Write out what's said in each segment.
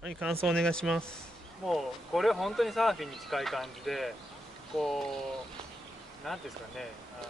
はい感想お願いします。もうこれ本当にサーフィンに近い感じでこうなんていうんですかねあの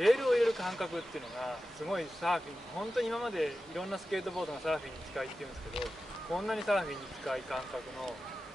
レールを入れる感覚っていうのがすごいサーフィン本当に今までいろんなスケートボードがサーフィンに近いっていうんですけどこんなにサーフィンに近い感覚の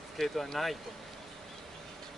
スケートはないと思いま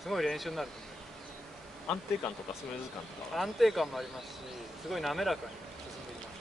す。すごい練習になると思い安定感とかスムーズ感とかます安定感もありますしすごい滑らかに進んでいます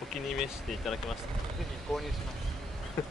お気に召していただけましたぜひ購入します。あ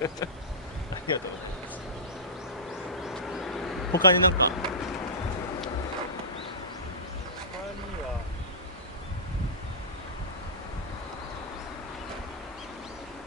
りがとうございます。他になんか？他には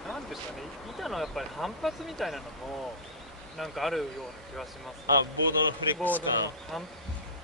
なんですかね板のやっぱり反発みたいなのもなんかあるような気がしますあボードのフレックボードス感の反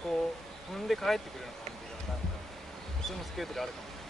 こう踏んで帰ってくるような感じがなんか普通のスケートであるかも。しれない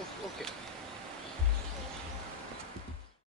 okay.